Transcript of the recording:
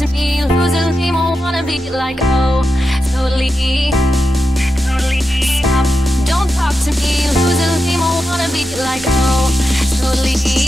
to me, losing me, I wanna be like oh, totally. Stop, don't talk to me, losing me, I wanna be like oh, totally.